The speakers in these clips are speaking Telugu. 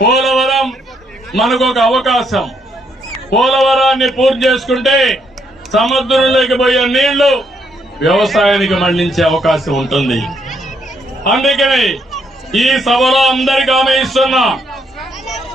పోలవరం మనకు ఒక అవకాశం. పోలవరాన్ని పూర్తి చేసుకుంటే సముద్రంలోకి పోయే నీళ్ళు వ్యవసాయానికి మళ్ళించే అవకాశం ఉంటుంది. అందుకని ఈ సభలో అందరికి ఆమె ఇస్తున్నా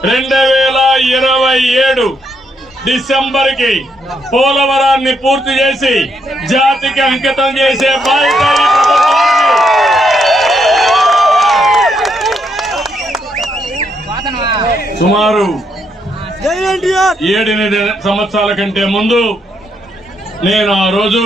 రెండు వేల ఇరవై ఏడు డిసెంబర్కి పోలవరాన్ని పూర్తి చేసి జాతికి అంకితం చేసే బాధ్యత ఈ ప్రభుత్వానికి. సుమారు ఏడెనిమిది సంవత్సరాల కంటే ముందు నేను ఆ రోజు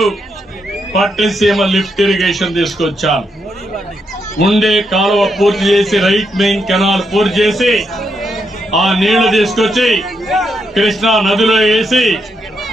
పట్టిసీమ లిఫ్ట్ ఇరిగేషన్ తీసుకొచ్చాను. ఉండే కాలువ పూర్తి చేసి రైట్ మెయిన్ కెనాల్ పూర్తి చేసి ఆ నీళ్ళు తీసుకొచ్చి కృష్ణా నదిలో వేసి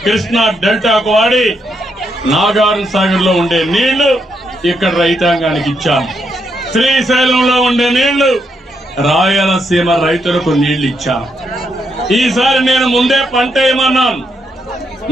కృష్ణా డెల్టాకు వాడి నాగార్జున సాగర్లో ఉండే నీళ్ళు ఇక్కడ రైతాంగానికి ఇచ్చాను. శ్రీశైలంలో ఉండే నీళ్ళు రాయలసీమ రైతులకు నీళ్ళు ఇచ్చా ఈసారి నేను ముందే పంట ఏమన్నాను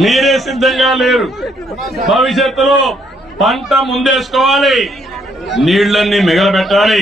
మీరే సిద్ధంగా లేరు. భవిష్యత్తులో పంట ముందేసుకోవాలి. నీళ్ళన్నీ మిగలబెట్టాలి.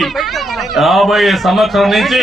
రాబోయే సంవత్సరం నుంచి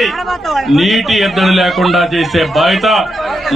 నీటి ఎద్దడి లేకుండా చేసే బాధ్యత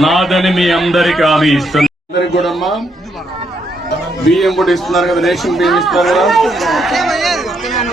నాదని మీ అందరికీ హామీ ఇస్తున్నా. అందరికి కూడా బియ్యం కూడా ఇస్తున్నారు కదా రేషన్ బియ్యం ఇస్తున్నారు కదా.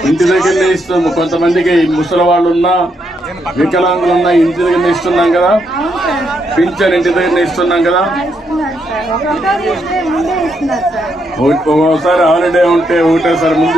ఇంటి దగ్గరనే ఇస్తాము కొంతమందికి ముసలి వాళ్ళు ఉన్నా వికలాంగులు ఉన్నా ఇంటి దగ్గర ఇస్తున్నాం కదా. పింఛన్ ఇంటి దగ్గర ఇస్తున్నాం కదా. ఇస్తున్నారు సార్. ఒకటో ఇస్తే ముందే ఇస్తున్నారు సార్. ఒక్కోసారి హాలిడే ఉంటే ఒకటేసారి ముందు